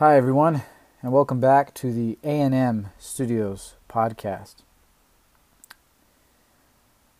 Hi, everyone, and welcome back to the A&M Studios podcast.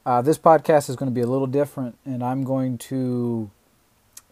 Uh, this podcast is going to be a little different, and I'm going to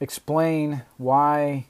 explain why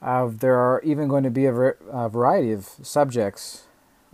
uh, there are even going to be a, ver- a variety of subjects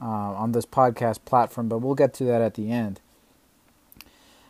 uh, on this podcast platform, but we'll get to that at the end.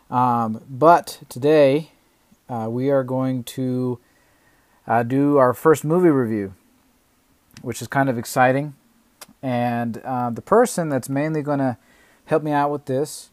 Um, but today, uh, we are going to uh, do our first movie review which is kind of exciting. And uh, the person that's mainly going to help me out with this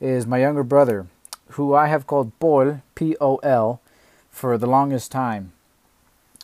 is my younger brother, who I have called Pol, P O L, for the longest time.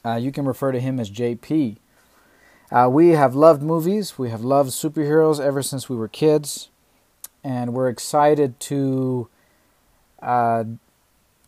Uh, you can refer to him as JP. Uh, we have loved movies, we have loved superheroes ever since we were kids, and we're excited to uh,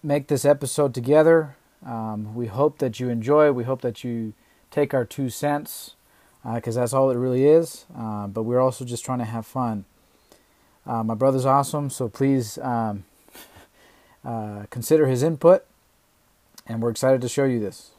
make this episode together. Um, we hope that you enjoy, we hope that you take our two cents because uh, that's all it really is. Uh, but we're also just trying to have fun. Uh, my brother's awesome, so please um, uh, consider his input, and we're excited to show you this.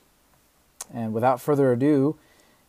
And without further ado,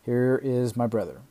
here is my brother.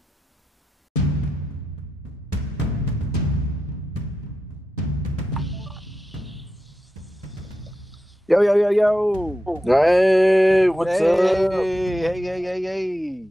Yo, yo, yo, yo. Hey, what's hey, up? Hey, hey, hey, hey.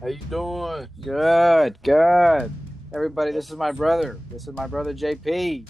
How you doing? Good, good. Everybody, this is my brother. This is my brother JP.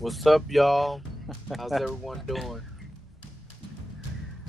What's up, y'all? How's everyone doing?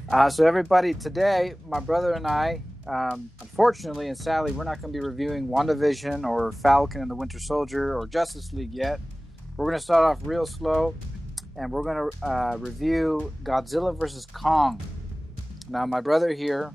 Uh, so, everybody, today, my brother and I, um, unfortunately and sadly, we're not going to be reviewing WandaVision or Falcon and the Winter Soldier or Justice League yet. We're going to start off real slow and we're going to uh, review Godzilla vs. Kong. Now, my brother here,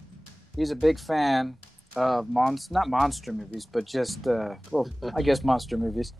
he's a big fan of monster, not monster movies, but just, uh, well, I guess monster movies.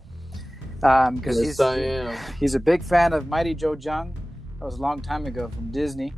Because um, yes, he's, I am. he's a big fan of Mighty Joe Jung. That was a long time ago from Disney.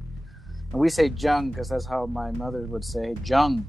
And we say Jung because that's how my mother would say Jung,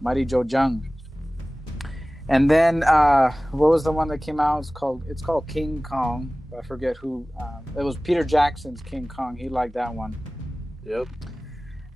Mighty Joe Jung. And then uh, what was the one that came out? It's called it's called King Kong. I forget who. Um, it was Peter Jackson's King Kong. He liked that one. Yep.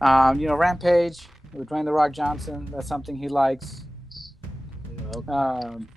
Um, you know, Rampage with Dwayne the Rock Johnson. That's something he likes. Yep. Um,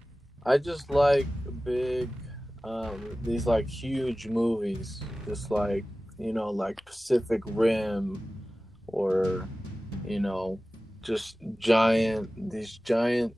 I just like big, um, these like huge movies, just like you know, like Pacific Rim, or you know, just giant these giant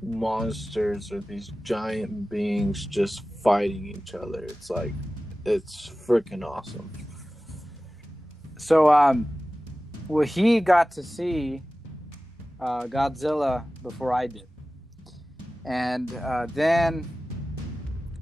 monsters or these giant beings just fighting each other. It's like it's freaking awesome. so, um, well, he got to see uh, Godzilla before I did, and uh, then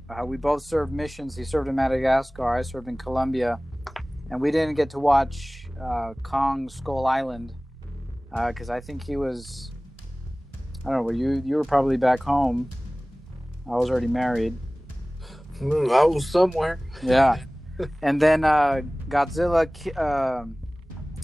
uh, we both served missions. He served in Madagascar. I served in Colombia, and we didn't get to watch uh, Kong Skull Island because I think he was. I don't know. Well, you you were probably back home. I was already married. Mm, I was somewhere. Yeah. and then uh, Godzilla uh,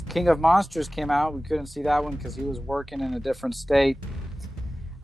King of Monsters came out. We couldn't see that one because he was working in a different state.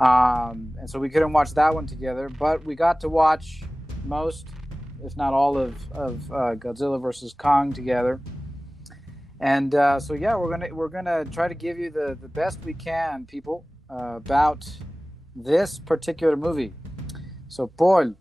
Um, and so we couldn't watch that one together. But we got to watch most, if not all, of, of uh, Godzilla versus Kong together. And uh, so yeah, we're gonna we're gonna try to give you the, the best we can, people, uh, about this particular movie. So Paul,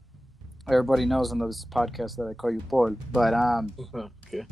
everybody knows on this podcast that I call you Paul. But um, okay.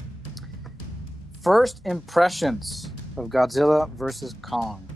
first impressions of Godzilla versus Kong.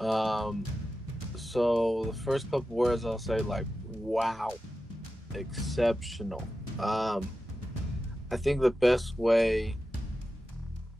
Um, so the first couple words I'll say like, wow, exceptional. Um, I think the best way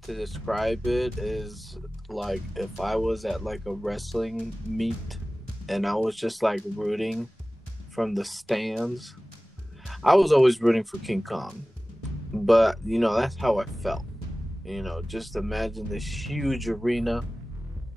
to describe it is like if I was at like a wrestling meet and I was just like rooting from the stands. I was always rooting for King Kong, but you know that's how I felt. You know, just imagine this huge arena,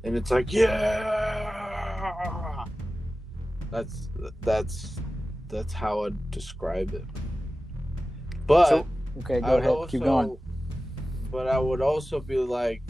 and it's like, yeah, that's that's that's how I describe it. But So- Okay, go ahead. also- Keep going. But I would also be like,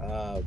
uh,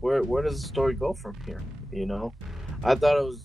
where where does the story go from here? You know, I thought it was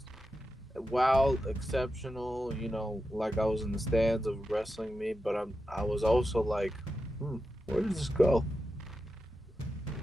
wow, exceptional. You know, like I was in the stands of wrestling me, but I'm I was also like, hmm, where does this go?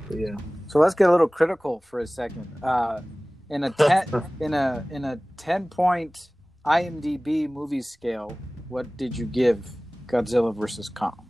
But yeah. So let's get a little critical for a second. Uh, in a ten, in a in a ten point IMDb movie scale, what did you give Godzilla versus Kong?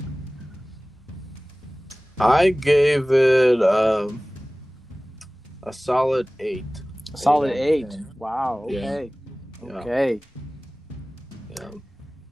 I gave it um, a solid eight. Solid out of eight. Wow. Okay. Yeah. Okay. Yeah.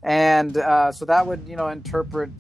And uh, so that would you know interpret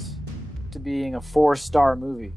to being a four star movie.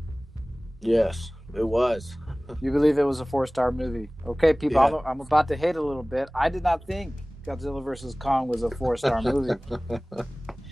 Yes, it was. You believe it was a four star movie? Okay, people. Yeah. I'm, I'm about to hate a little bit. I did not think Godzilla versus Kong was a four star movie.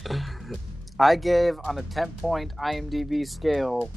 I gave on a 10 point IMDb scale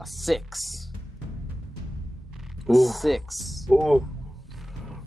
a six. Ooh. Six. Ooh.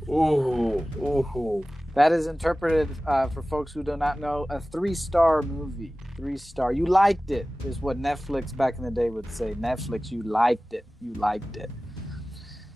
Ooh. Ooh. That is interpreted uh, for folks who do not know a three star movie. Three star. You liked it, is what Netflix back in the day would say. Netflix, you liked it. You liked it.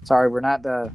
Sorry, we're not uh,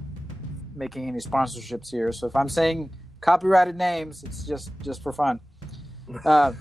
making any sponsorships here. So if I'm saying copyrighted names, it's just just for fun. Uh,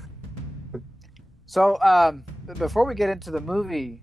so um, before we get into the movie,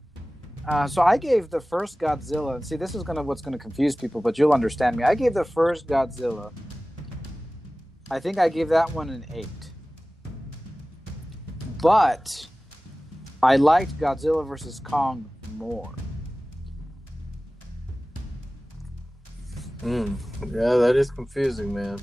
uh, so I gave the first Godzilla, and see, this is gonna what's gonna confuse people, but you'll understand me. I gave the first Godzilla. I think I gave that one an eight, but I liked Godzilla versus Kong more. Mm. Yeah, that is confusing, man.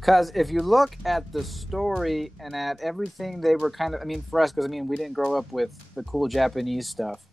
Because if you look at the story and at everything they were kind of, I mean, for us, because I mean, we didn't grow up with the cool Japanese stuff,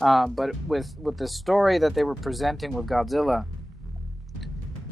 um, but with with the story that they were presenting with Godzilla,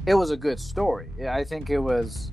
it was a good story. I think it was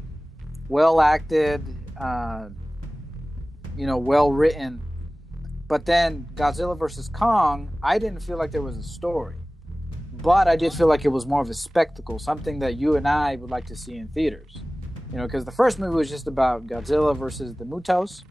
well acted, uh, you know, well written. But then Godzilla versus Kong, I didn't feel like there was a story, but I did feel like it was more of a spectacle, something that you and I would like to see in theaters. You know, because the first movie was just about Godzilla versus the Mutos,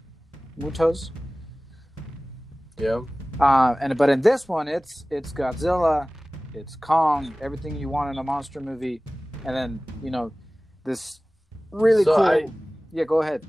Mutos, Yeah. Uh, and but in this one, it's it's Godzilla, it's Kong, everything you want in a monster movie, and then you know this really So cool. I- yeah, go ahead.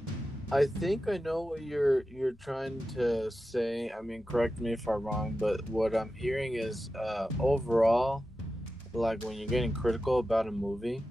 I think I know what you're you're trying to say. I mean, correct me if I'm wrong, but what I'm hearing is uh, overall, like when you're getting critical about a movie,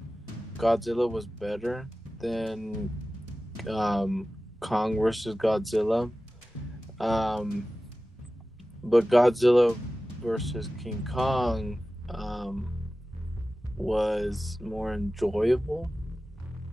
Godzilla was better than um, Kong versus Godzilla. Um, but Godzilla versus King Kong um, was more enjoyable.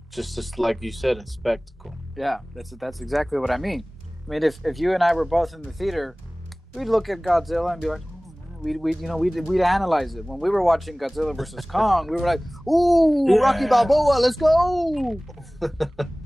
Just, just like you said, a spectacle. Yeah, that's that's exactly what I mean. I mean, if, if you and I were both in the theater, we'd look at Godzilla and be like, oh, we'd, we'd you know we'd, we'd analyze it. When we were watching Godzilla versus Kong, we were like, ooh, Rocky Yeah. Balboa, let's go.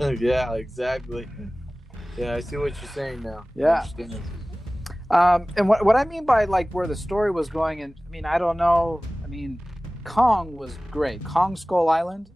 yeah, exactly. Yeah, I see what you're saying now. Yeah. Um, and what, what I mean by like where the story was going, and I mean, I don't know. I mean, Kong was great. Kong Skull Island.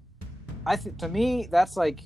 I think to me, that's like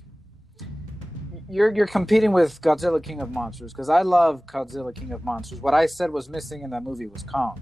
you're you're competing with Godzilla King of Monsters because I love Godzilla King of Monsters. What I said was missing in that movie was Kong.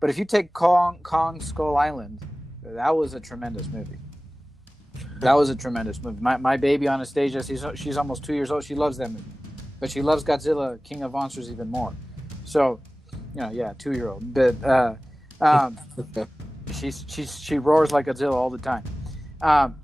But if you take Kong Kong Skull Island, that was a tremendous movie. That was a tremendous movie. My, my baby Anastasia, she's she's almost two years old. She loves that movie, but she loves Godzilla King of Monsters even more. So, you know, yeah, two year old. But uh, um, she's she's she roars like Godzilla all the time. Um,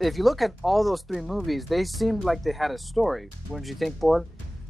if you look at all those three movies, they seemed like they had a story. Wouldn't you think, Board?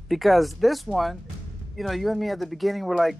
Because this one, you know, you and me at the beginning were like,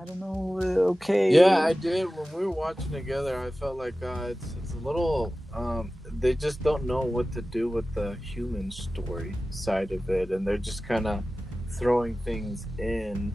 I don't know, okay. Yeah, I did. When we were watching together, I felt like uh, it's it's a little. Um, they just don't know what to do with the human story side of it, and they're just kind of throwing things in,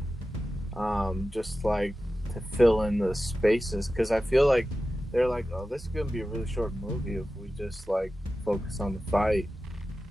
um, just like to fill in the spaces. Because I feel like they're like, oh, this is gonna be a really short movie if we just like focus on the fight,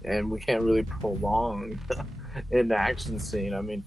and we can't really prolong an action scene. I mean.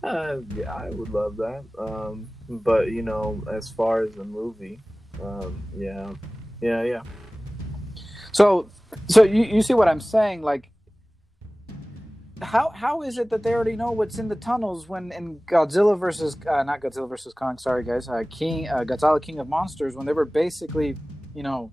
Uh, yeah, I would love that. Um, but you know, as far as the movie, um, yeah, yeah, yeah. So, so you, you see what I'm saying? Like, how how is it that they already know what's in the tunnels when in Godzilla versus uh, not Godzilla versus Kong? Sorry, guys. Uh, King uh, Godzilla King of Monsters when they were basically, you know,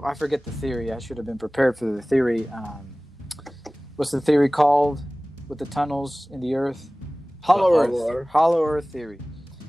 I forget the theory. I should have been prepared for the theory. Um, what's the theory called with the tunnels in the earth? Hollow Earth. Hollow Earth. Hollow Earth theory.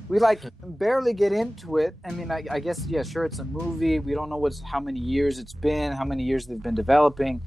We like barely get into it. I mean, I, I, guess yeah, sure, it's a movie. We don't know what's how many years it's been, how many years they've been developing,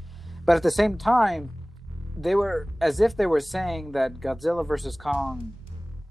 but at the same time, they were as if they were saying that Godzilla versus Kong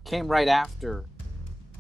came right after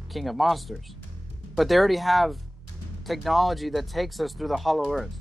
King of Monsters, but they already have technology that takes us through the Hollow Earth.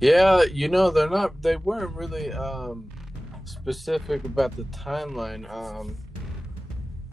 Yeah, you know they're not. They weren't really um, specific about the timeline. Um,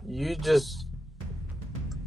you just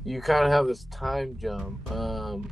you kind of have this time jump. Um,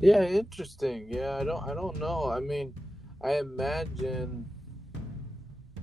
yeah, interesting. Yeah, I don't. I don't know. I mean, I imagine.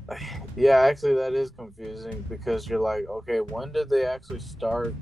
Yeah, actually, that is confusing because you're like, okay, when did they actually start?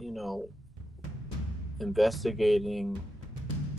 You know, investigating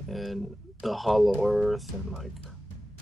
and the Hollow Earth and like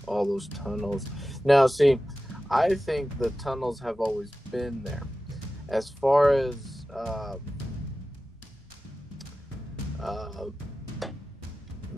all those tunnels. Now, see, I think the tunnels have always been there. As far as uh, uh,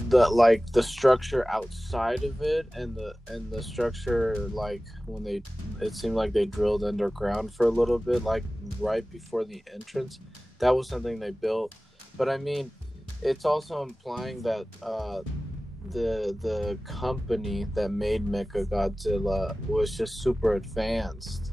the like the structure outside of it and the and the structure like when they it seemed like they drilled underground for a little bit like right before the entrance that was something they built. But i mean it's also implying that uh the the company that made Mecha Godzilla was just super advanced,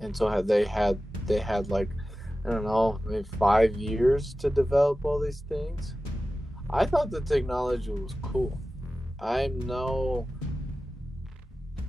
and so had they had they had like I don't know maybe five years to develop all these things. I thought the technology was cool. I'm no.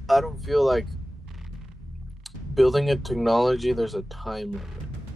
I don't feel like building a technology. There's a time limit.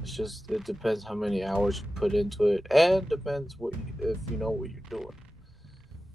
It's just it depends how many hours you put into it, and depends what you, if you know what you're doing.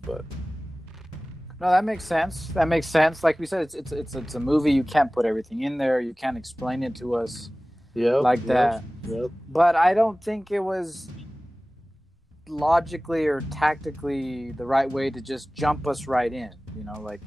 But no, that makes sense. That makes sense. Like we said, it's it's it's it's a movie. You can't put everything in there. You can't explain it to us. Yeah, like yep, that. Yep. But I don't think it was logically or tactically the right way to just jump us right in. You know, like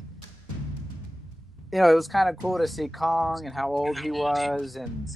you know, it was kind of cool to see Kong and how old he was and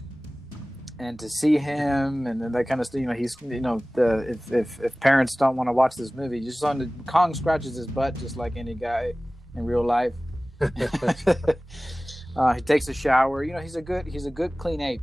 and to see him and that kind of stuff. You know, he's you know the if if, if parents don't want to watch this movie, just on the Kong scratches his butt just like any guy in real life. uh, he takes a shower. You know, he's a good he's a good clean ape.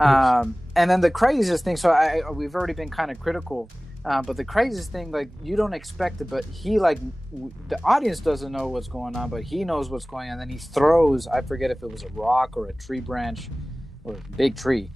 Um, and then the craziest thing. So I, we've already been kind of critical. Uh, but the craziest thing, like you don't expect it, but he like w- the audience doesn't know what's going on, but he knows what's going on. And then he throws. I forget if it was a rock or a tree branch or a big tree.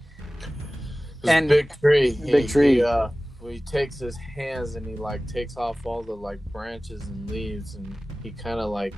And big tree. Big tree. He, uh, he takes his hands and he like takes off all the like branches and leaves and he kind of like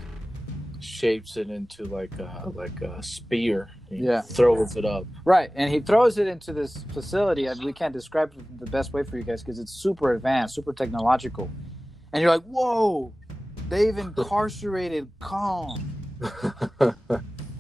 shapes it into like a like a spear. He yeah, throws it up. Right, and he throws it into this facility, and we can't describe the best way for you guys because it's super advanced, super technological, and you're like, whoa, they've incarcerated Kong.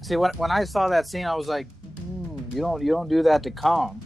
See, when when I saw that scene, I was like, hmm, you don't you don't do that to Kong.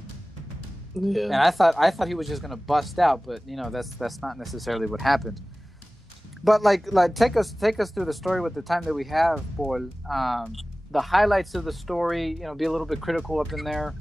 Yeah. And I thought I thought he was just gonna bust out, but you know that's that's not necessarily what happened. But like like take us take us through the story with the time that we have, Paul. Um, the highlights of the story, you know, be a little bit critical up in there.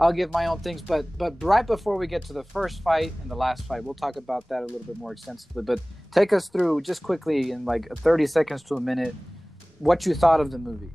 I'll give my own things, but but right before we get to the first fight and the last fight, we'll talk about that a little bit more extensively. But take us through just quickly in like 30 seconds to a minute what you thought of the movie.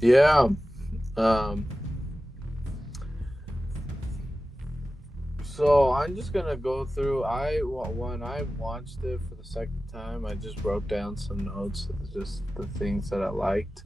Yeah, um, so I'm just gonna go through. I when I watched it for the second time, I just wrote down some notes, just the things that I liked.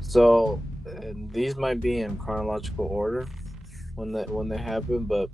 So, and these might be in chronological order when that when they happen, but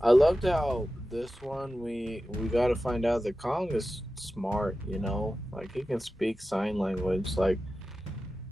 I loved how this one we we got to find out that Kong is smart. You know, like he can speak sign language, like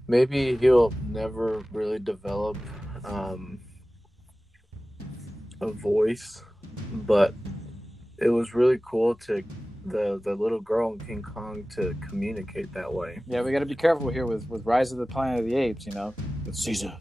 maybe he'll never really develop um, a voice, but it was really cool to the the little girl in King Kong to communicate that way. Yeah, we got to be careful here with with Rise of the Planet of the Apes. You know, with Caesar.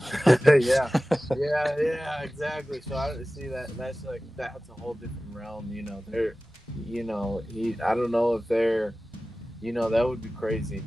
yeah, yeah, yeah, exactly. So I see that that's like that's a whole different realm. You know, they're, you know, he. I don't know if they're, you know, that would be crazy.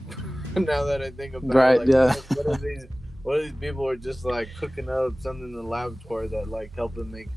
now that I think about right, it. Like, yeah. What, what, are these? What these people are just like cooking up something in the laboratory that like help them make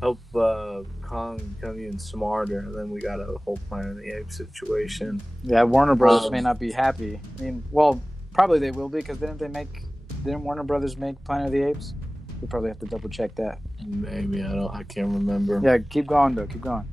help uh, Kong become even smarter. And then we got a whole Planet of the Apes situation. Yeah, Warner Brothers Um, may not be happy. I mean, well, probably they will be because didn't they make? Didn't Warner Brothers make Planet of the Apes? We probably have to double check that. Maybe I don't. I can't remember. Yeah, keep going though. Keep going.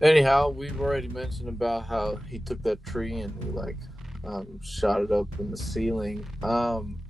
Anyhow, we've already mentioned about how he took that tree and he like um, shot it up in the ceiling. Um,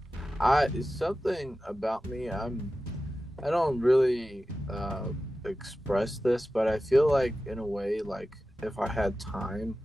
I something about me. I'm I don't really uh, express this, but I feel like in a way, like if I had time,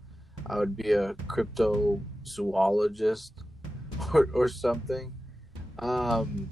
I would be a cryptozoologist or or something. Um,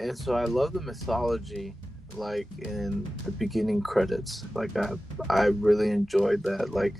and so I love the mythology like in the beginning credits. Like I I really enjoyed that. Like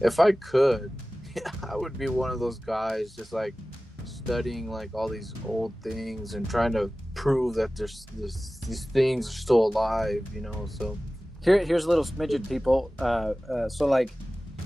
if I could, I would be one of those guys just like studying like all these old things and trying to prove that there's, there's these things are still alive, you know. So Here, here's a little smidget, people. Uh, uh, so, like,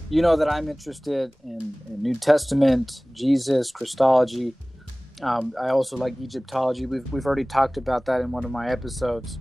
you know that I'm interested in, in New Testament, Jesus, Christology. Um, I also like Egyptology. We've, we've already talked about that in one of my episodes.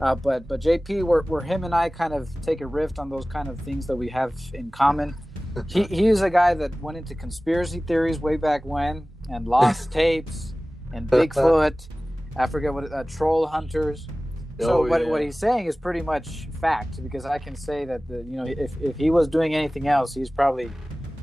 Uh, but but JP, where, where him and I kind of take a rift on those kind of things that we have in common. He he's a guy that went into conspiracy theories way back when and lost tapes and Bigfoot. I forget what uh, troll hunters. So Oh, what, yeah. what he's saying is pretty much fact because I can say that the you know if, if he was doing anything else he's probably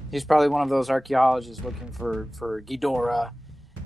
he's probably one of those archaeologists looking for for Ghidorah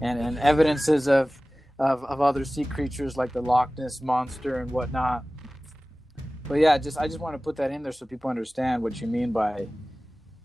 and, and evidences of, of of other sea creatures like the Loch Ness monster and whatnot. But yeah, just I just want to put that in there so people understand what you mean by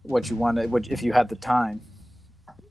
what you want to what if you had the time.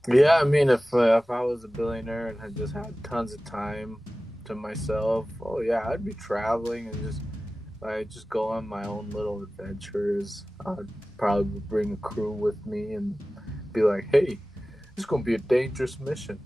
Yeah, I mean, if uh, if I was a billionaire and had just had tons of time to myself, oh yeah, I'd be traveling and just I just go on my own little adventures. I'd probably bring a crew with me and be like, hey, it's gonna be a dangerous mission.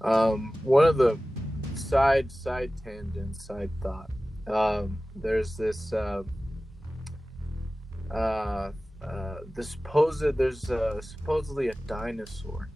Um, one of the side side tangents, side thought. Um, there's this. Uh, uh, uh, the supposed there's uh, supposedly a dinosaur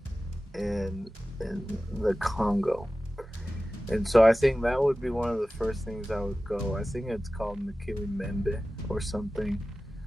in in the Congo, and so I think that would be one of the first things I would go. I think it's called Membe or something.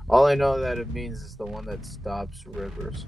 All I know that it means is the one that stops rivers.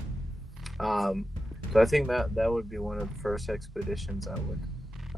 Um, so I think that that would be one of the first expeditions I would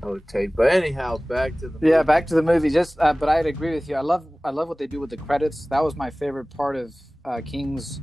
I would take. But anyhow, back to the Yeah, movie. back to the movie. Just, uh, but I'd agree with you. I love, I love what they do with the credits. That was my favorite part of uh, King's,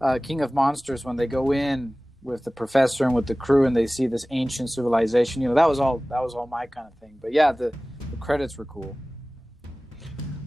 uh, King of Monsters when they go in with the professor and with the crew and they see this ancient civilization. You know, that was all, that was all my kind of thing. But yeah, the, the credits were cool.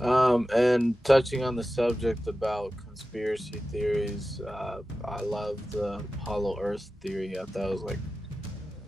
Um, and touching on the subject about conspiracy theories, uh, I love the Hollow Earth theory. I thought it was like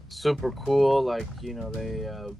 super cool. Like you know, they uh,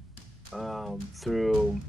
um, through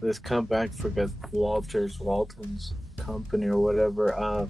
this I forget Walters Walton's company or whatever. Uh,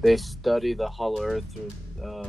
they study the Hollow Earth through uh,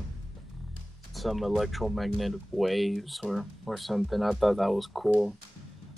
some electromagnetic waves or or something. I thought that was cool.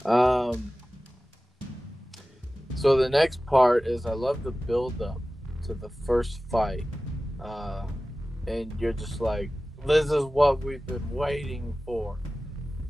Um, so the next part is I love the build up to the first fight. Uh, and you're just like, this is what we've been waiting for.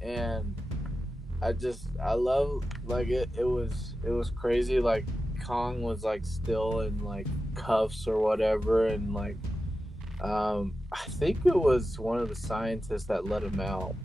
And I just I love like it it was it was crazy like Kong was like still in like cuffs or whatever and like um I think it was one of the scientists that let him out.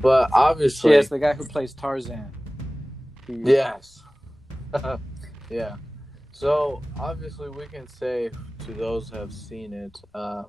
But obviously yes, the guy who plays Tarzan. Yes. yeah. So obviously we can say to those who have seen it, uh,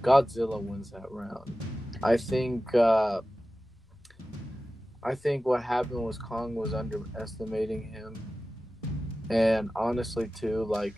Godzilla wins that round. I think uh, I think what happened was Kong was underestimating him. And honestly too, like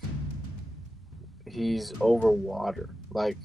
he's over water. Like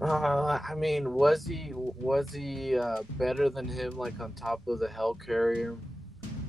uh, I mean, was he was he uh, better than him like on top of the Helicarrier?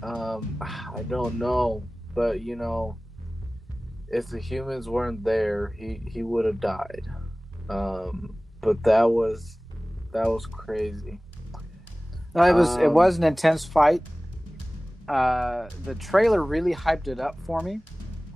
Um, I don't know, but you know, if the humans weren't there, he he would have died. Um, but that was that was crazy. No, it was it Um, was an intense fight. Uh, the trailer really hyped it up for me.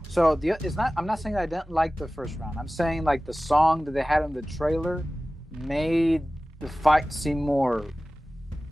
So the it's not. I'm not saying I didn't like the first round. I'm saying like the song that they had in the trailer made the fight seem more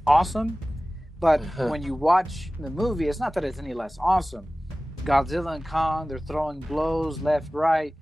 awesome. But when you watch the movie, it's not that it's any less awesome. Godzilla and Kong, they're throwing blows left, right.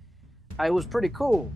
It was pretty cool.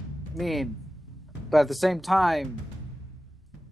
I mean, but at the same time,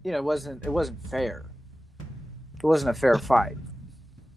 you know, it wasn't it wasn't fair. It wasn't a fair fight.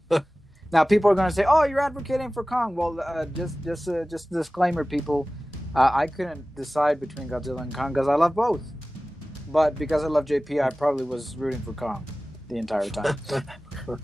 now people are going to say, "Oh, you're advocating for Kong." Well, uh, just just uh, just disclaimer, people. Uh, I couldn't decide between Godzilla and Kong because I love both. But because I love JP, I probably was rooting for Kong the entire time.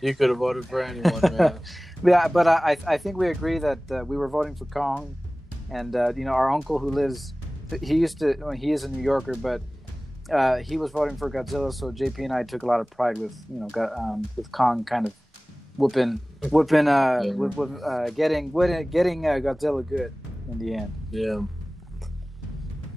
you could have voted for anyone, man. yeah, but I I think we agree that uh, we were voting for Kong, and uh, you know our uncle who lives, he used to he is a New Yorker, but uh, he was voting for Godzilla, so JP and I took a lot of pride with you know um, with Kong kind of whooping whooping uh, yeah. with, with, uh getting getting uh, Godzilla good in the end. Yeah.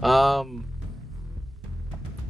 Um.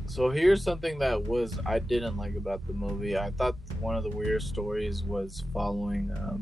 So here's something that was I didn't like about the movie. I thought one of the weird stories was following. Um,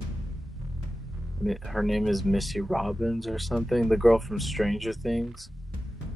her name is Missy Robbins or something, the girl from Stranger Things.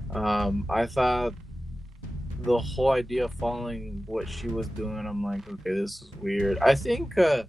Um, I thought the whole idea of following what she was doing, I'm like, okay, this is weird. I think uh,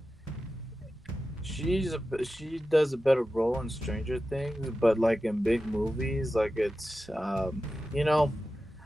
she's a, she does a better role in Stranger Things, but like in big movies, like it's um, you know,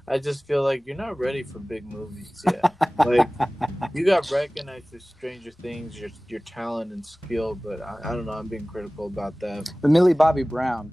I just feel like you're not ready for big movies yet. like you got recognized for Stranger Things, your your talent and skill, but I, I don't know. I'm being critical about that. The Millie Bobby Brown,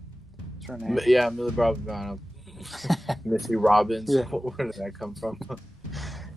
What's her name. Yeah, Millie Bobby Brown. Missy Robbins. Yeah. Where did that come from?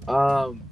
um,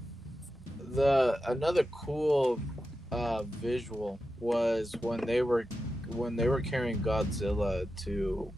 the another cool uh, visual was when they were when they were carrying Godzilla to,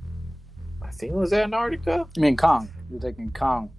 I think it was Antarctica. I mean Kong. You're thinking Kong.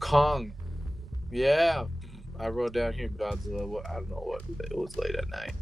Kong. Yeah, I wrote down here Godzilla. I don't know what it was late at night.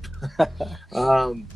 um,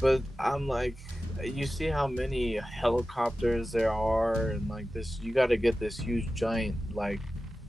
but I'm like, you see how many helicopters there are and like this you got to get this huge giant like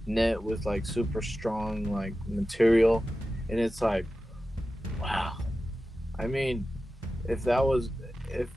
net with like super strong like material. And it's like wow. I mean if that was if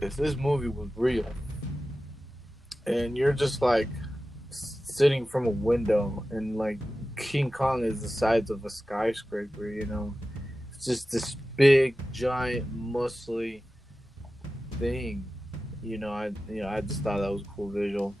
if this movie was real and you're just like sitting from a window and like king kong is the size of a skyscraper you know just this big, giant, muscly thing. You know, I you know I just thought that was a cool visual.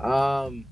Um.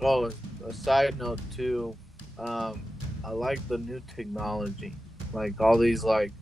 Oh, a side note too. Um, I like the new technology, like all these like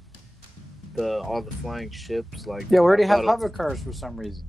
the all the flying ships. Like yeah, we already have hover cars for some reason.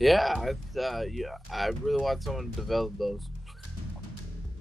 Yeah, I, uh, yeah, I really want someone to develop those.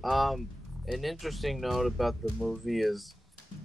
Um, an interesting note about the movie is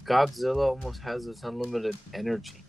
Godzilla almost has this unlimited energy.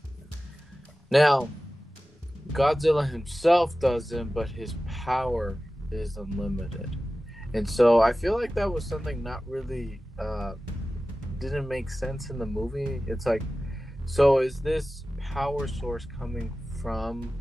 Now, Godzilla himself doesn't, but his power is unlimited. And so I feel like that was something not really uh, didn't make sense in the movie. It's like, so is this power source coming from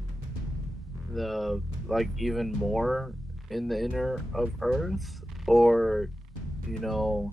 the like even more in the inner of Earth, or you know,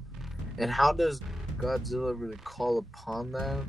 and how does Godzilla really call upon that?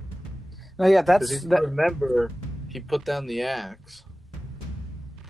Oh yeah, that's that. Remember, he put down the axe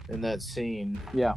in that scene. Yeah,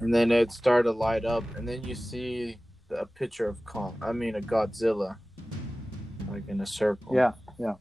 and then it started to light up, and then you see a picture of Kong. I mean, a Godzilla, like in a circle. Yeah, yeah.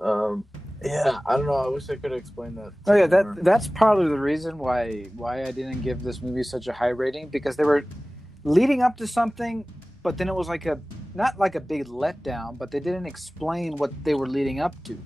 Um, yeah, I don't know. I wish I could explain that. Oh yeah, that that's probably the reason why why I didn't give this movie such a high rating because there were leading up to something, but then it was like a not like a big letdown, but they didn't explain what they were leading up to.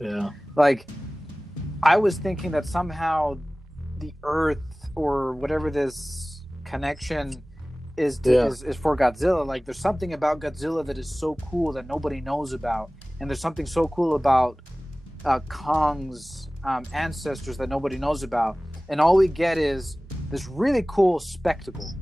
Yeah. Like I was thinking that somehow the earth or whatever this connection is, to, yeah. is is for Godzilla. Like there's something about Godzilla that is so cool that nobody knows about, and there's something so cool about uh, Kong's um, ancestors that nobody knows about, and all we get is this really cool spectacle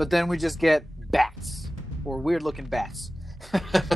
but then we just get bats or weird looking bats.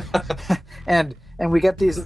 and and we get these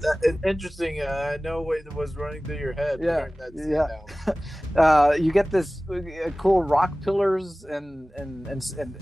interesting. Uh, I know what was running through your head. Yeah, yeah. Uh, you get this uh, cool rock pillars and and and and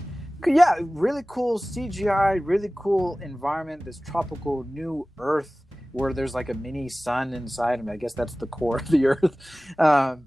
yeah, really cool CGI, really cool environment. This tropical new Earth where there's like a mini sun inside. I, mean, I guess that's the core of the Earth. Um,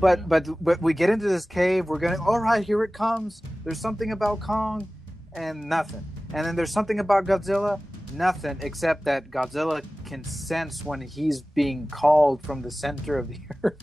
But Yeah. but but we get into this cave. We're gonna. All right, here it comes. There's something about Kong, and nothing. And then there's something about Godzilla. Nothing except that Godzilla can sense when he's being called from the center of the earth.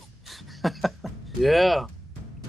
Yeah,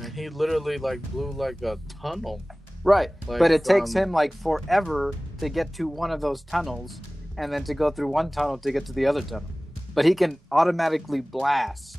and he literally like blew like a tunnel. Right. Like, but it takes um, him like forever to get to one of those tunnels and then to go through one tunnel to get to the other tunnel. But he can automatically blast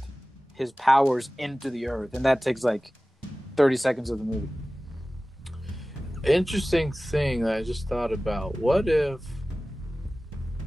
his powers into the earth, and that takes like 30 seconds of the movie. Interesting thing that I just thought about. What if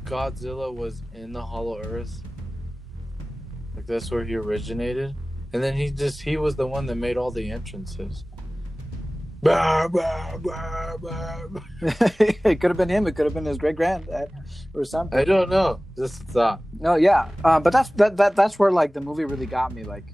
Godzilla was in the Hollow Earth? Like that's where he originated, and then he just he was the one that made all the entrances. Bah, bah, bah, it could have been him. It could have been his great granddad or something. I don't know. Just a thought. No, yeah, uh, but that's that, that that's where like the movie really got me. Like,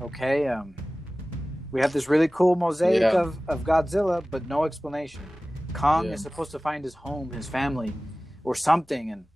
okay, um, we have this really cool mosaic Yeah. of of Godzilla, but no explanation. Kong Yeah. is supposed to find his home, his family, or something, and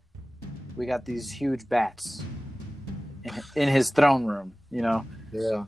we got these huge bats in, in his throne room. You know, Yeah.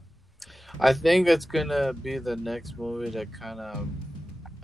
I think it's gonna be the next movie to kind of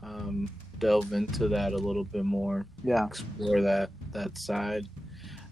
um, delve into that a little bit more, yeah, explore that that side.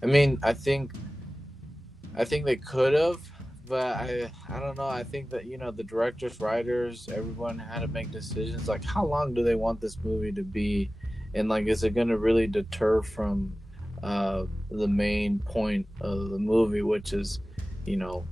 I mean, I think, I think they could have, but I I don't know. I think that you know the directors, writers, everyone had to make decisions like how long do they want this movie to be, and like is it gonna really deter from uh, the main point of the movie, which is, you know,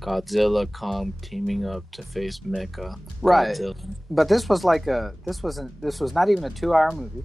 Godzilla Kong teaming up to face Mecha. right. Godzilla. But this was like a this wasn't this was not even a two hour movie.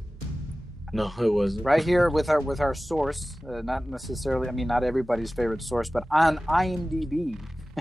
No, it wasn't. right here with our with our source uh, not necessarily i mean not everybody's favorite source but on imdb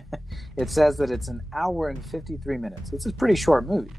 it says that it's an hour and 53 minutes it's a pretty short movie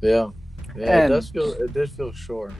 Yeah, yeah. And- it does feel. It did feel short.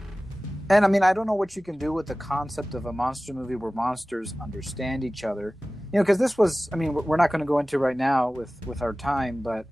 And i mean i don't know what you can do with the concept of a monster movie where monsters understand each other. You know because this was i mean we're not going to go into right now with with our time but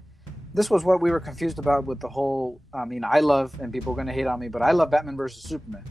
this was what we were confused about with the whole i mean i love and people are going to hate on me but i love batman versus superman.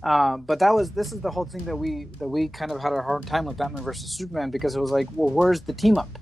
Um, but that was this is the whole thing that we that we kind of had a hard time with batman versus superman because it was like well where's the team up?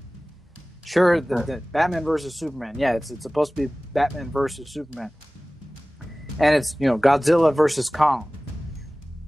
Sure the, the batman versus superman. Yeah it's, it's supposed to be batman versus superman and it's you know godzilla versus kong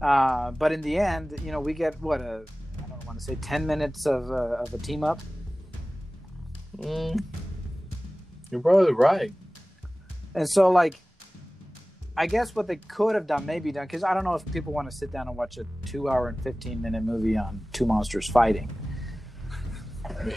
uh, but in the end you know we get what a i don't want to say 10 minutes of, uh, of a team up Mm, you're probably right. And so, like, I guess what they could have done, maybe done, because I don't know if people want to sit down and watch a two hour and 15 minute movie on two monsters fighting.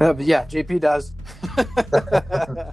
Uh, but yeah, JP does.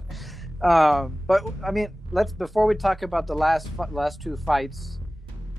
um, but I mean, let's before we talk about the last last two fights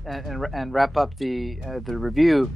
and, and, and wrap up the uh, the review.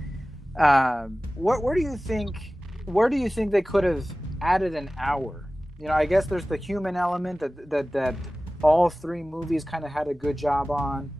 Um, where, where do you think where do you think they could have added an hour? You know, I guess there's the human element that that that all three movies kind of had a good job on.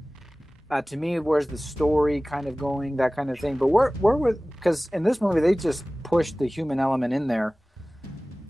Uh, to me, where's the story kind of going, that kind of thing. But where where were because in this movie they just pushed the human element in there.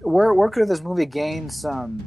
Where where could this movie gain some?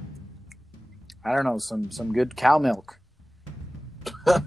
I don't know, some some good cow milk.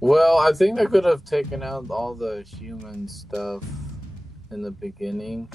Well, I think they could have taken out all the human stuff in the beginning.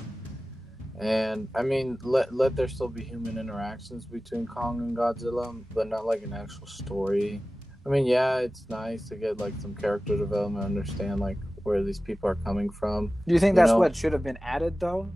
And I mean, let let there still be human interactions between Kong and Godzilla, but not like an actual story. I mean, yeah, it's nice to get like some character development, understand like where these people are coming from. Do you think You that's know- what should have been added though?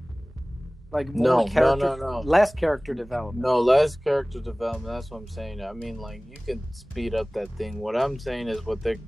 Like more No, no, no, no. less character development. No, less character development. That's what I'm saying. I mean, like you can speed up that thing. What I'm saying is what they,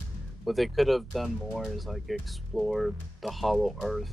what they could have done more is like explore the Hollow Earth,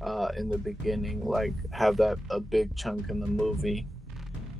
uh, in the beginning. Like have that a big chunk in the movie.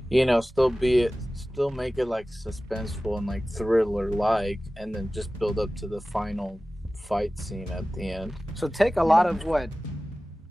You know, still be it, still make it like suspenseful and like thriller like, and then just build up to the final fight scene at the end. So take a lot of what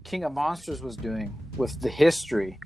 King of Monsters was doing with the history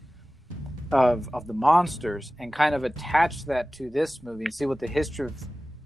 of of the monsters and kind of attach that to this movie and see what the history of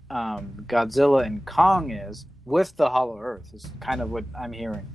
um, Godzilla and Kong is with the Hollow Earth is kind of what I'm hearing.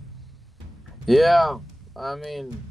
Yeah, I mean,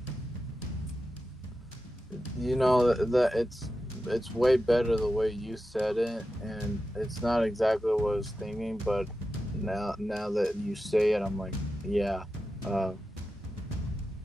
you know that it's it's way better the way you said it, and it's not exactly what I was thinking. But now now that you say it, I'm like, yeah, uh,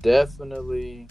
definitely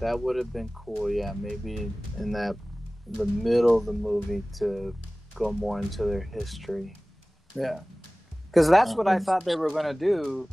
that would have been cool. Yeah, maybe in that the middle of the movie to go more into their history. Yeah, because that's what I Um, thought they were going to do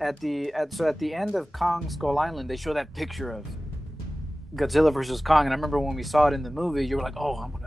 at the at so at the end of Kong Skull Island, they show that picture of Godzilla versus Kong, and I remember when we saw it in the movie, you were like, "Oh, I want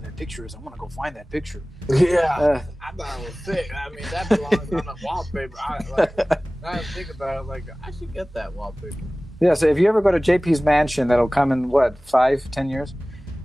to, I want to know where that picture is. I want to go find that picture." Yeah, Uh, I thought it was sick. I mean, that belongs on the wallpaper. I, like, I think about it, like I should get that wallpaper. yeah. So if you ever go to JP's mansion, that'll come in what five, ten years.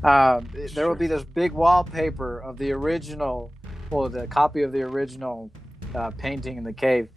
Um, there will be this big wallpaper of the original, well, the copy of the original uh, painting in the cave,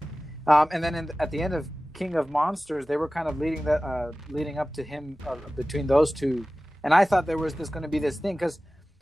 um, and then in, at the end of King of Monsters, they were kind of leading that, uh, leading up to him uh, between those two, and I thought there was this going to be this thing because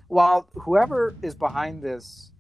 while whoever is behind this,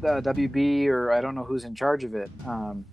the WB or I don't know who's in charge of it, um,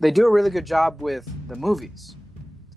they do a really good job with the movies.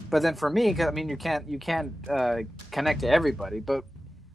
But then for me, 'cause, I mean, you can't you can't uh, connect to everybody. But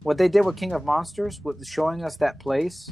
what they did with King of Monsters, with showing us that place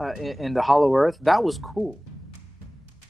uh, in, in the Hollow Earth, that was cool.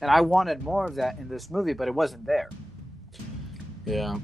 And I wanted more of that in this movie, but it wasn't there. Yeah,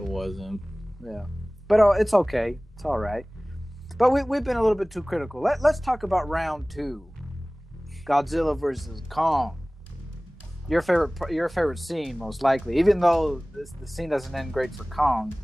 it wasn't. Yeah, but uh, it's okay. It's all right. But we, we've been a little bit too critical. Let, let's talk about round two Godzilla versus Kong. Your favorite, your favorite scene, most likely, even though this, the scene doesn't end great for Kong.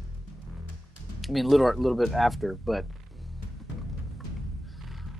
I mean, a little, little bit after, but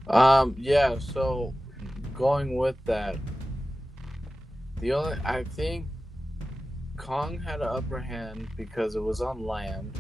Um, yeah. So going with that, the only I think Kong had an upper hand because it was on land,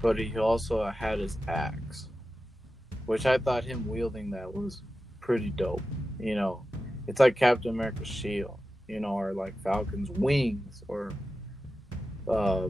but he also had his axe, which I thought him wielding that was pretty dope. You know, it's like Captain America's shield, you know, or like Falcon's wings, or uh,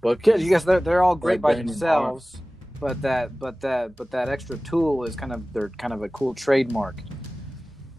Bucky's. yeah, you guys, they're, they're all great by themselves. But that, but that, but that extra tool is kind of their kind of a cool trademark.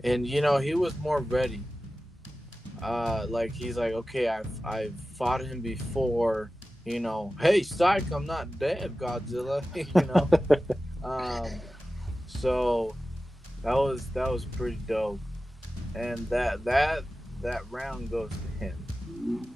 and you know he was more ready uh like he's like okay i've i've fought him before you know hey psych i'm not dead godzilla you know um so that was that was pretty dope and that that that round goes to him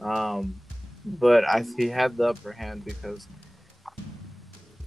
um but i he had the upper hand because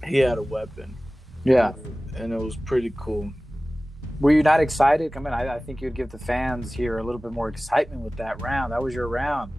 he had a weapon Yeah. and it was pretty cool Were you not excited? I mean, I, I think you'd give the fans here a little bit more excitement with that round. That was your round.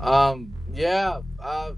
Um. Yeah. Uh.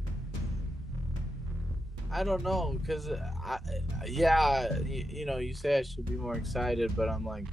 I don't know, cause uh, I, yeah, you, you know, you say I should be more excited, but I'm like,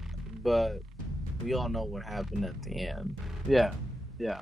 but we all know what happened at the end, Yeah, yeah,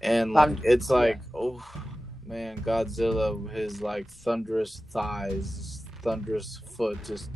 and like, it's like, oh, man, Godzilla, his like thunderous thighs, his thunderous foot, just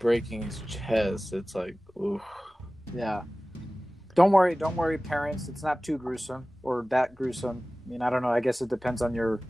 breaking his chest. It's like, ooh, yeah. Don't worry, don't worry, parents. It's not too gruesome or that gruesome. I mean, I don't know. I guess it depends on your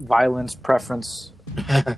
violence preference.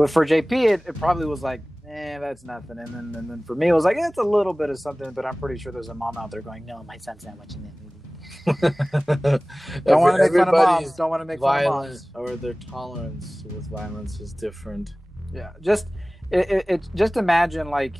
But for JP, it, it probably was like, eh, that's nothing. And then, and then for me, it was like, eh, it's a little bit of something. But I'm pretty sure there's a mom out there going, no, my son's not watching that movie. Don't want to make fun of moms. Don't want to make fun of moms. or their tolerance with violence is different. Yeah, just it, it, it just imagine like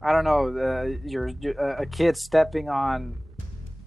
I don't know, uh, you're, you're a kid stepping on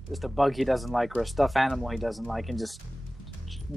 just a bug he doesn't like or a stuffed animal he doesn't like and just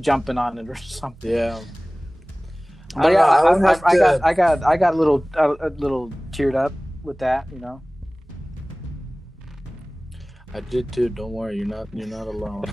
jumping on it or something. Yeah. But don't yeah, I, I I, I to- got I got I got a little a, a little teared up with that, you know. I did too. Don't worry, you're not you're not alone.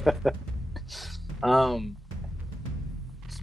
um,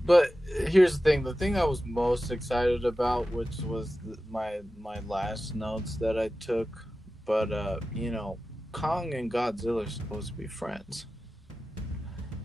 but here's the thing: the thing I was most excited about, which was my my last notes that I took, but uh, you know, Kong and Godzilla are supposed to be friends.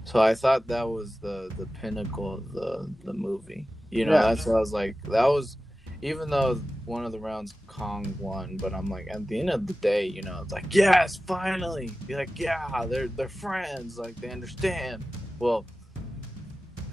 So I thought that was the the pinnacle of the the movie. You know, Yeah. that's what I was like. That was, even though one of the rounds Kong won, but I'm like, at the end of the day, you know, it's like, yes, finally. You're like, yeah, they're they're friends. Like they understand. Well,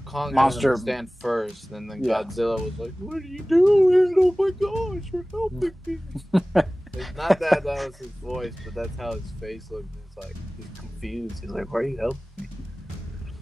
Kong Monster- understand first, and then Yeah. Godzilla was like, "What are you doing? Oh my gosh, you're helping me." It's not that that was his voice, but that's how his face looked. It's like he's confused. He's like, "Why are you helping me?"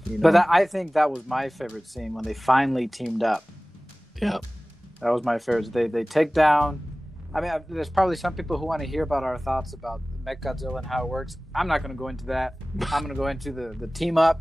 You know? But that, I think that was my favorite scene when they finally teamed up. yeah, That was my favorite. They they take down. I mean, I- there's probably some people who want to hear about our thoughts about Mechagodzilla and how it works. I'm not going to go into that. I'm going to go into the the team up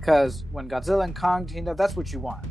because when Godzilla and Kong teamed up, that's what you want.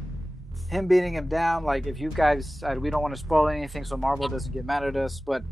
Him beating him down. Like if you guys, we don't want to spoil anything, so Marvel doesn't get mad at us. But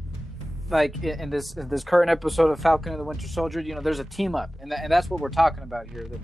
like in this in this current episode of Falcon and the Winter Soldier, you know, there's a team up, and, and that's what we're talking about here. The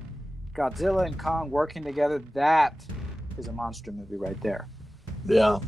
Godzilla and Kong working together. That is a monster movie right there. Yeah.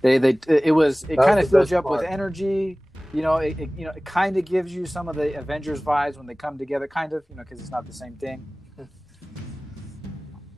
They they it was it kind of fills you up part. with energy. You know, it, it you know it kind of gives you some of the Avengers vibes when they come together. Kind of, you know, because it's not the same thing.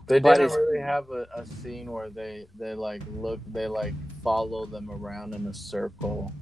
They didn't really have a, a scene where they they like look they like follow them around in a circle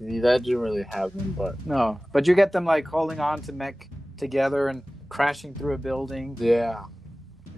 that didn't really happen, but no. But you get them like holding on to mech together and crashing through a building. Yeah,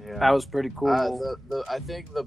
yeah. That was pretty cool. Uh, the, the, I think the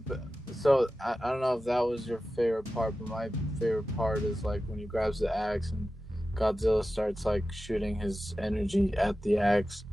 so I, I don't know if that was your favorite part, but my favorite part is like when he grabs the axe and Godzilla starts like shooting his energy at the axe,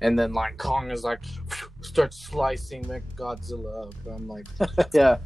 and then like Kong is like starts slicing the Godzilla up. I'm like, yeah,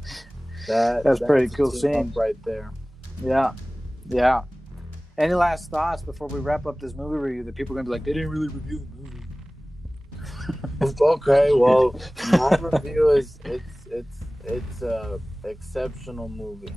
that that's, that's pretty cool scene right there. Yeah. Yeah. Any last thoughts before we wrap up this movie review that people are gonna be like, they didn't really review the movie? okay, well, my review is it's it's it's a exceptional movie.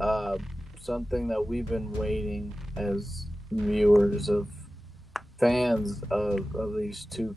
Uh, something that we've been waiting as viewers of fans of, of these two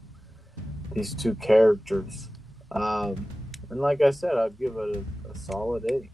these two characters. Um, and like I said, I'd give it a, a solid eight.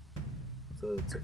So it's a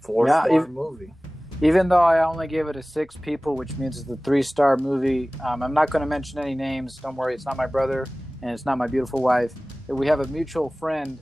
four yeah, star movie. Even though I only gave it a six people, which means it's a three star movie, um, I'm not going to mention any names. Don't worry, it's not my brother and it's not my beautiful wife. We have a mutual friend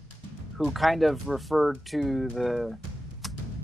who kind of referred to the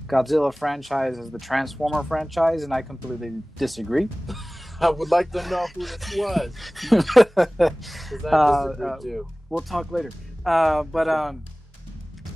Godzilla franchise as the Transformer franchise, and I completely disagree. I would like to know who this was. uh, uh, we'll talk later. Uh, but um,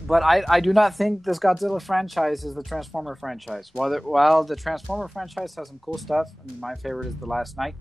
but I, I do not think this Godzilla franchise is the Transformer franchise. While the, while the Transformer franchise has some cool stuff, I mean, my favorite is The Last Knight.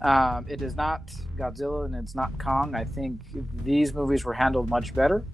Um, it is not Godzilla and it's not Kong. I think these movies were handled much better.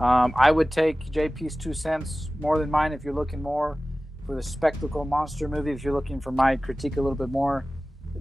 Um, I would take JP's two cents more than mine if you're looking more for the spectacle monster movie. If you're looking for my critique a little bit more,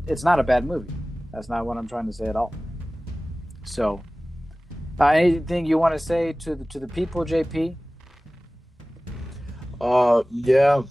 it's not a bad movie. That's not what I'm trying to say at all. So uh, anything you want to say to the to the people, JP? Uh, yeah.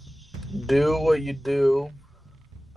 Do what you do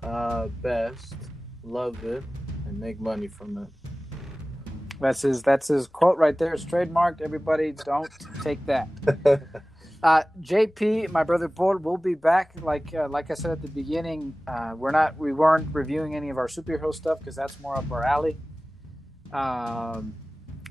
uh, best, love it, and make money from it. That's his. That's his quote right there. It's trademarked. Everybody, don't take that. Uh, JP, my brother Paul, will be back. Like uh, like I said at the beginning, uh, we're not we weren't reviewing any of our superhero stuff because that's more up our alley. Um,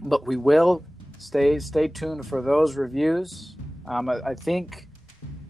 but we will stay stay tuned for those reviews. Um, I, I, think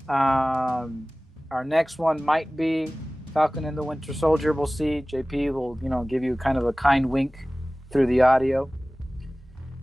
um, our next one might be Falcon and the Winter Soldier. We'll see. JP will you know give you kind of a kind wink through the audio,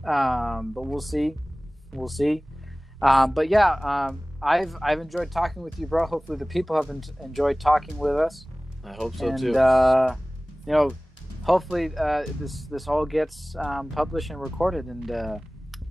um, but we'll see. We'll see. Um, but yeah, um, I've I've enjoyed talking with you, bro. Hopefully, the people have enjoyed talking with us. I hope so and, too. Uh, you know, hopefully uh, this this all gets um, published and recorded. And uh,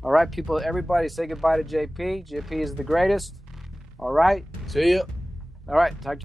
all right, people, everybody, say goodbye to JP. JP is the greatest. All right. See you. All right. Talk.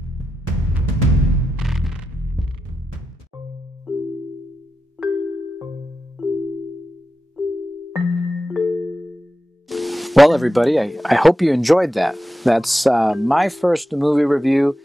Well, everybody, I, I hope you enjoyed that. That's uh, my first movie review,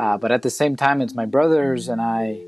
uh, but at the same time, it's my brother's and I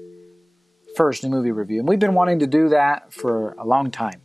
first new movie review. And we've been wanting to do that for a long time.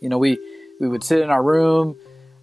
You know, we we would sit in our room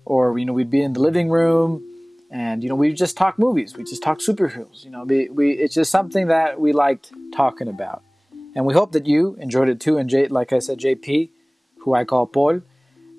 or you know, we'd be in the living room and you know, we just talk movies. We just talk superheroes. You know, we, we it's just something that we liked talking about. And we hope that you enjoyed it too. And J, like I said, JP, who I call Paul,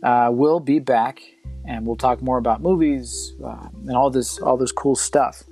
uh, will be back, and we'll talk more about movies uh, and all this all this cool stuff.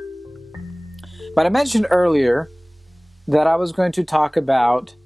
But I mentioned earlier that I was going to talk about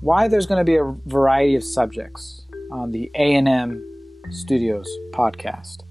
why there's going to be a variety of subjects on the A&M Studios podcast.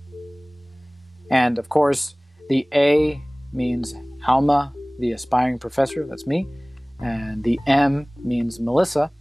And of course, the A means Alma, the aspiring professor, that's me, and the M means Melissa,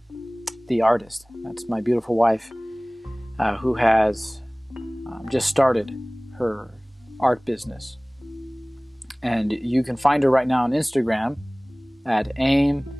the artist. That's my beautiful wife uh, who has um, just started her art business. and you can find her right now on Instagram at aim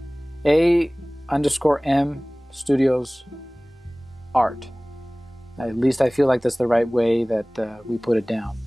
a underscore m studios art. At least I feel like that's the right way that uh, we put it down.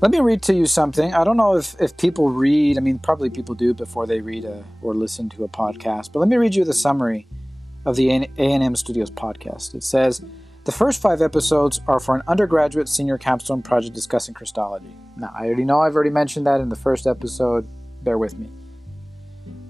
Let me read to you something. I don't know if, if people read, I mean, probably people do before they read a, or listen to a podcast, but let me read you the summary of the A&M Studios podcast. It says, the first five episodes are for an undergraduate senior capstone project discussing Christology. Now, I already know I've already mentioned that in the first episode. Bear with me.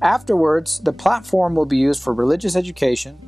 Afterwards, the platform will be used for religious education,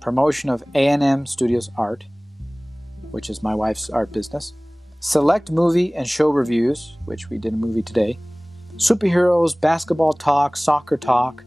promotion of A&M Studios art, which is my wife's art business, select movie and show reviews, which we did a movie today, superheroes, basketball talk, soccer talk,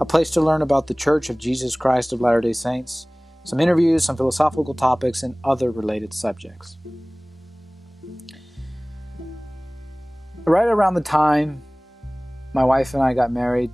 a place to learn about the Church of Jesus Christ of Latter day Saints, some interviews, some philosophical topics, and other related subjects. Right around the time my wife and I got married,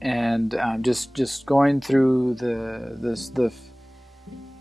and um, just just going through the the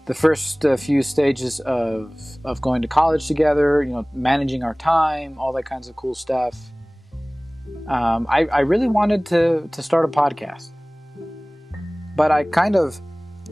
the first uh, few stages of of going to college together, you know, managing our time, all that kinds of cool stuff. Um, I, I really wanted to to start a podcast, but I kind of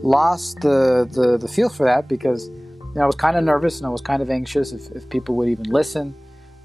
lost the the, the feel for that because you know, I was kind of nervous and I was kind of anxious if, if people would even listen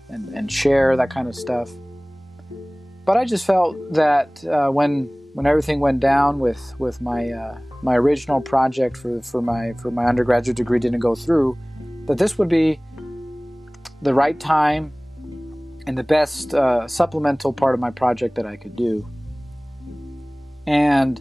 and, and share that kind of stuff. But I just felt that uh, when when everything went down with with my uh, my original project for, for my for my undergraduate degree didn't go through, that this would be the right time and the best uh, supplemental part of my project that I could do. And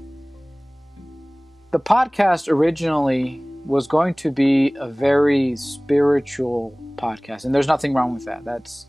the podcast originally was going to be a very spiritual podcast, and there's nothing wrong with that. That's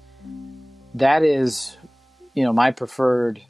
that is, you know, my preferred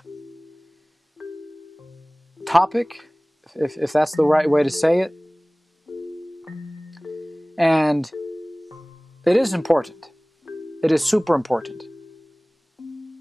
topic if, if that's the right way to say it. And it is important. It is super important.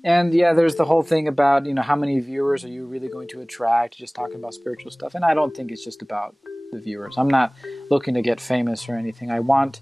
And yeah, there's the whole thing about, you know, how many viewers are you really going to attract just talking about spiritual stuff. And I don't think it's just about the viewers. I'm not looking to get famous or anything. I want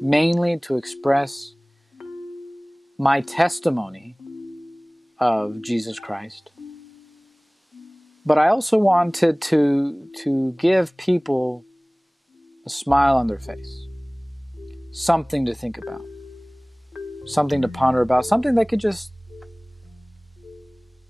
mainly to express my testimony of Jesus Christ. But I also wanted to to give people a smile on their face, something to think about, something to ponder about, something they could just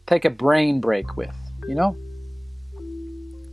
take a brain break with, you know,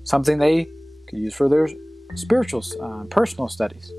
something they could use for their spiritual, uh, personal studies,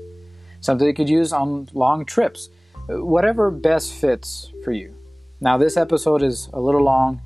something they could use on long trips, whatever best fits for you. Now, this episode is a little long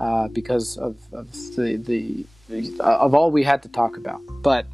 uh, because of, of the, the of all we had to talk about. But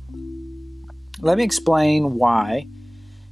let me explain why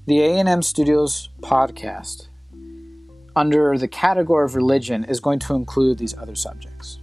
the A&M Studios podcast under the category of religion is going to include these other subjects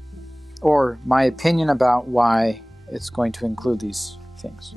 or my opinion about why it's going to include these things.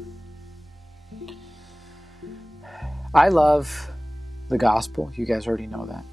I love the gospel. You guys already know that.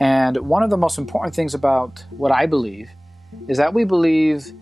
And one of the most important things about what I believe is that we believe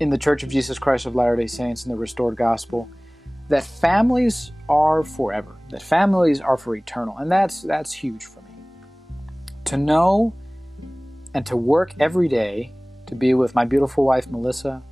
in the Church of Jesus Christ of Latter day Saints and the restored gospel that families are forever, that families are for eternal. And that's, that's huge for me. To know and to work every day to be with my beautiful wife, Melissa,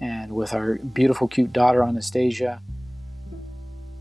and with our beautiful, cute daughter, Anastasia.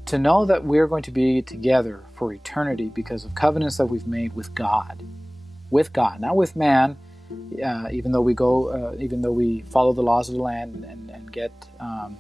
To know that we're going to be together for eternity because of covenants that we've made with God. With God, not with man, uh, even though we go, uh, even though we follow the laws of the land and, and get um,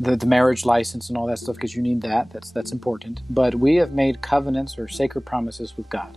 the, the marriage license and all that stuff, because you need that. That's that's important. But we have made covenants or sacred promises with God,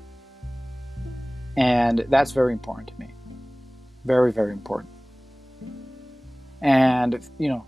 and that's very important to me. Very very important. And you know,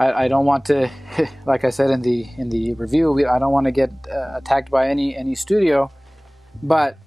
I, I don't want to, like I said in the in the review, I don't want to get uh, attacked by any any studio, but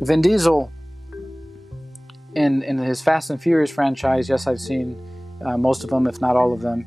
Vin Diesel in in his Fast and Furious franchise, yes, I've seen uh, most of them, if not all of them.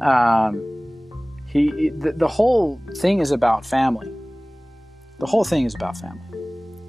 Um, he the, the, whole thing is about family. The whole thing is about family.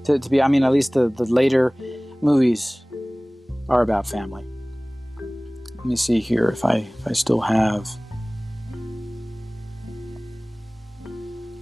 To, to be, I mean, at least the the later movies are about family. Let me see here if I if I still have.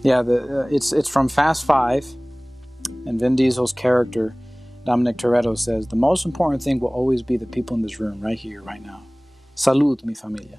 Yeah, the uh, it's it's from Fast Five, And Vin Diesel's character, Dominic Toretto, says the most important thing will always be the people in this room, right here, right now. Salud, mi familia.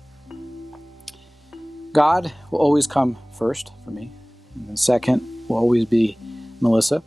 God will always come first for me, and then second will always be Melissa.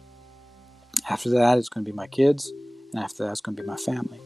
After that, it's going to be my kids, and after that, it's going to be my family.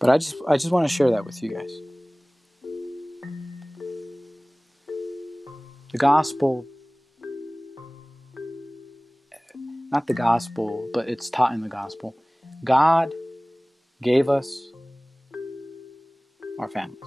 But I just, I just want to share that with you guys. The gospel, not the gospel, but it's taught in the gospel. God gave us our families,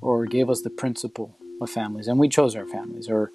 or gave us the principle of families, and we chose our families, or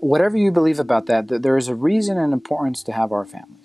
whatever you believe about that, that there is a reason and importance to have our families.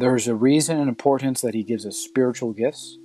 There's a reason and importance that He gives us spiritual gifts.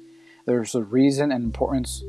There's a reason and importance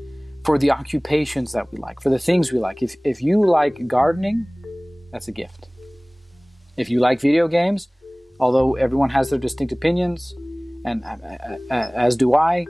for the occupations that we like, for the things we like. If, if you like gardening, that's a gift. If you like video games, although everyone has their distinct opinions, and uh, uh, uh as do I,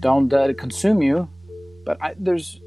don't uh, consume you, but I, there's,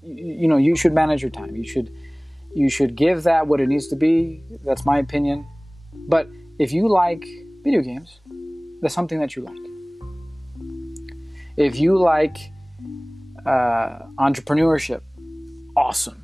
you know, you should manage your time. You should you should give that what it needs to be. That's my opinion. But if you like video games, that's something that you like. If you like uh, entrepreneurship, awesome.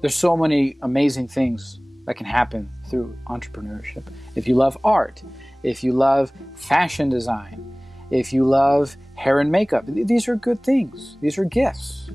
There's so many amazing things that can happen through entrepreneurship. If you love art, if you love fashion design, if you love hair and makeup, these are good things. These are gifts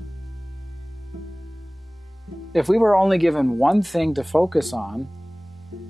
if we were only given one thing to focus on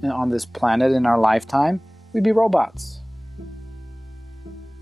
on this planet in our lifetime, we'd be robots.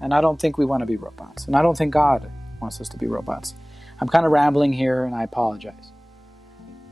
And I don't think we want to be robots. And I don't think God wants us to be robots. I'm kind of rambling here and I apologize.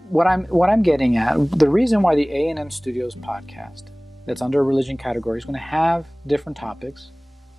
What I'm what I'm getting at, the reason why the A&M Studios podcast that's under a religion category is going to have different topics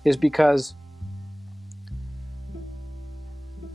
is because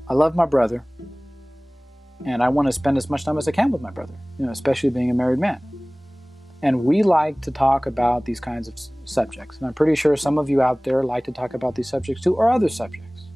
I love my brother and I want to spend as much time as I can with my brother, you know, especially being a married man. And we like to talk about these kinds of subjects. And I'm pretty sure some of you out there like to talk about these subjects too, or other subjects.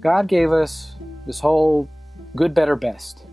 God gave us this whole good, better, best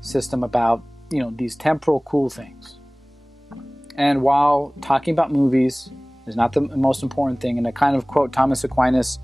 system about, you know, these temporal cool things. And while talking about movies is not the most important thing, and I kind of quote Thomas Aquinas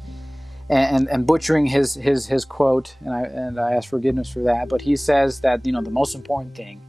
and, and butchering his, his, his quote, and I, and I ask forgiveness for that. But he says that you know the most important thing,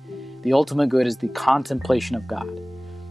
the ultimate good, is the contemplation of God.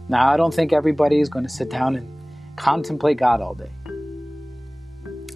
Now, I don't think everybody is going to sit down and contemplate God all day.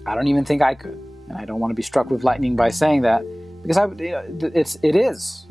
I don't even think I could, and I don't want to be struck with lightning by saying that because I, it's it is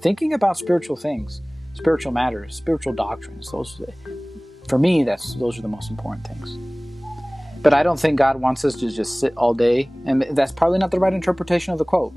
thinking about spiritual things, spiritual matters, spiritual doctrines. Those, for me, that's those are the most important things. But I don't think God wants us to just sit all day. And that's probably not the right interpretation of the quote.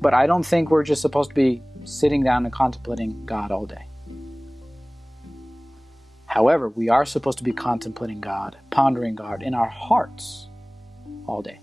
But I don't think we're just supposed to be sitting down and contemplating God all day. However, we are supposed to be contemplating God, pondering God in our hearts all day.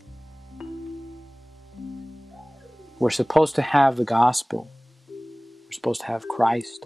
We're supposed to have the gospel. We're supposed to have Christ.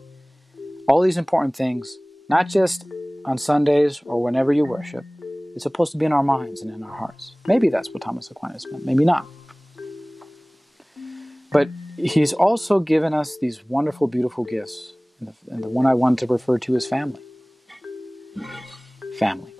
All these important things, not just on Sundays or whenever you worship, it's supposed to be in our minds and in our hearts. Maybe that's what Thomas Aquinas meant, maybe not. But he's also given us these wonderful, beautiful gifts. And the, and the one I want to refer to is family. Family.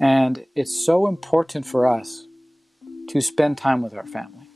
And it's so important for us to spend time with our family.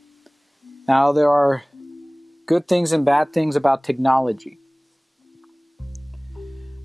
Now, there are good things and bad things about technology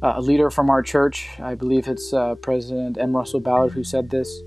uh, a leader from our church. I believe it's uh, President M. Russell Ballard who said this.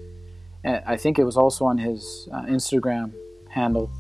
And I think it was also on his uh, Instagram handle.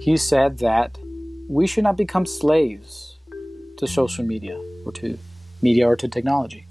He said that we should not become slaves to social media or to media or to technology.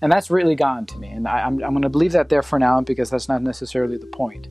And that's really gotten to me. And I, I'm, I'm going to leave that there for now because that's not necessarily the point.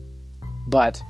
But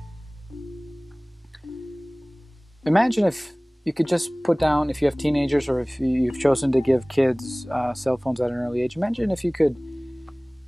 imagine if you could just put down if you have teenagers or if you've chosen to give kids uh, cell phones at an early age. Imagine if you could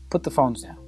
put the phones down.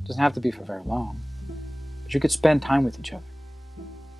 It doesn't have to be for very long, but you could spend time with each other,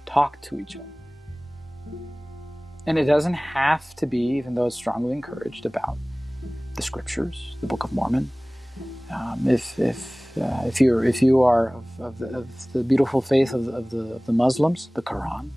talk to each other. And it doesn't have to be, even though it's strongly encouraged, about the scriptures, the Book of Mormon. Um, if if uh, if you're if you are of, of, the, of the, beautiful faith of, of, the, of the Muslims, the Quran.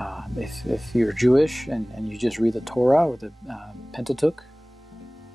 Uh, if, if you're Jewish and, and you just read the Torah or the uh, Pentateuch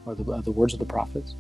or the, uh, the words of the prophets,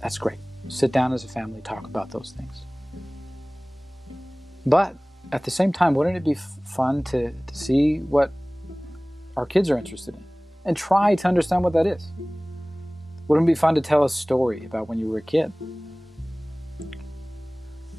that's great. Sit down as a family, talk about those things. But at the same time, wouldn't it be fun to, to see what our kids are interested in and try to understand what that is? Wouldn't it be fun to tell a story about when you were a kid?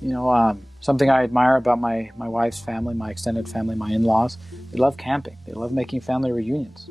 You know, um, something I admire about my, my wife's family, my extended family, my in laws, they love camping, they love making family reunions.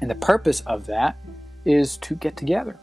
And the purpose of that is to get together.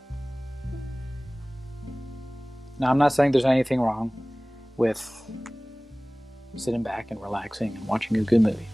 Now, I'm not saying there's anything wrong with sitting back and relaxing and watching a good movie.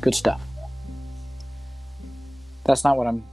Good stuff. That's not what I'm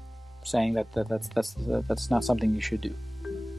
saying. That, that that's that's that's not something you should do.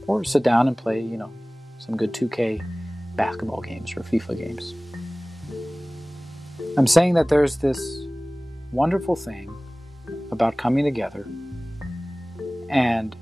Or sit down and play, you know, some good 2K basketball games or FIFA games. I'm saying that there's this wonderful thing about coming together and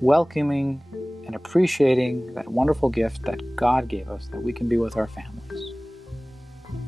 welcoming and appreciating that wonderful gift that God gave us that we can be with our families.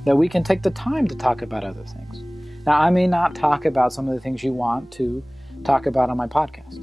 That we can take the time to talk about other things. Now, I may not talk about some of the things you want to talk about on my podcast.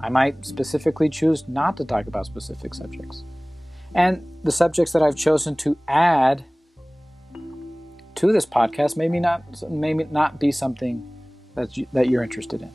I might specifically choose not to talk about specific subjects. And the subjects that I've chosen to add to this podcast maybe not maybe not be something that you, that you're interested in.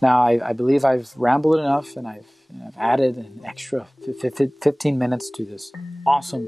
Now, I, I believe I've rambled enough and I've, I've added an extra 15 minutes to this awesome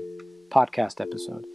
podcast episode.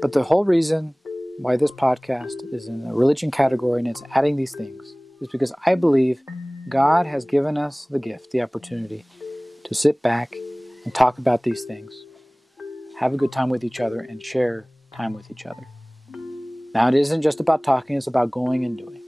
But the whole reason why this podcast is in the religion category and it's adding these things is because I believe God has given us the gift, the opportunity to sit back and talk about these things, have a good time with each other, and share time with each other. Now, it isn't just about talking, it's about going and doing.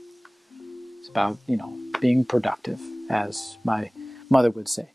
It's about, you know, being productive, as my mother would say.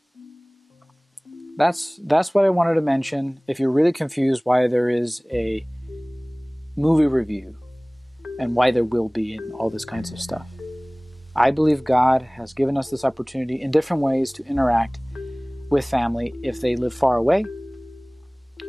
That's that's what I wanted to mention. If you're really confused why there is a movie review and why there will be and all this kinds of stuff. I believe God has given us this opportunity in different ways to interact with family if they live far away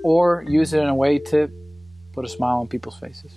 or use it in a way to put a smile on people's faces.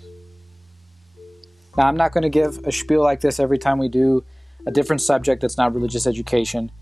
Now, I'm not going to give a spiel like this every time we do a different subject that's not religious education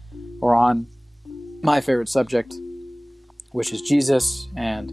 or on my favorite subject, which is Jesus and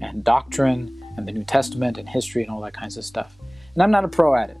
and doctrine and the New Testament and history and all that kinds of stuff. And I'm not a pro at it.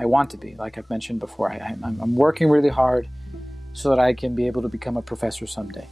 I want to be, like I've mentioned before. I, I'm working really hard so that I can be able to become a professor someday.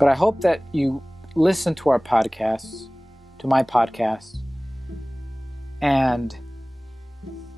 But I hope that you listen to our podcasts, to my podcasts, and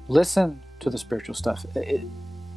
listen to the spiritual stuff, it,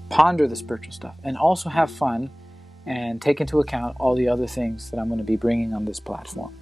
ponder the spiritual stuff, and also have fun and take into account all the other things that I'm going to be bringing on this platform.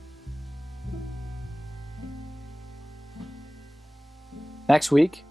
Next week,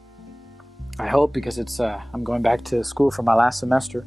I hope because it's uh, I'm going back to school for my last semester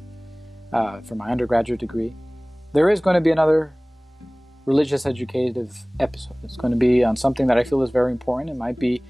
uh, for my undergraduate degree. There is going to be another religious educative episode. It's going to be on something that I feel is very important. It might be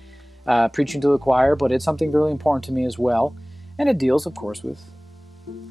uh, preaching to the choir, but it's something really important to me as well. And it deals, of course, with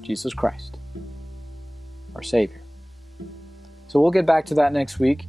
Jesus Christ, our Savior. So we'll get back to that next week.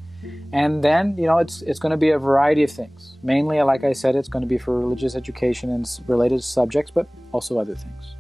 And then, you know, it's it's going to be a variety of things. Mainly, like I said, it's going to be for religious education and related subjects, but also other things.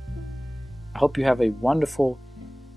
I hope you have a wonderful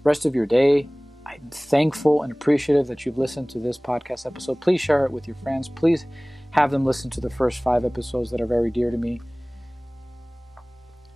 rest of your day. I'm thankful and appreciative that you've listened to this podcast episode. Please share it with your friends. Please have them listen to the first five episodes that are very dear to me.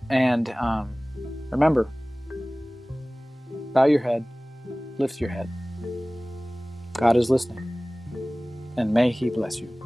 And um, remember, bow your head, lift your head. God is listening, and may He bless you.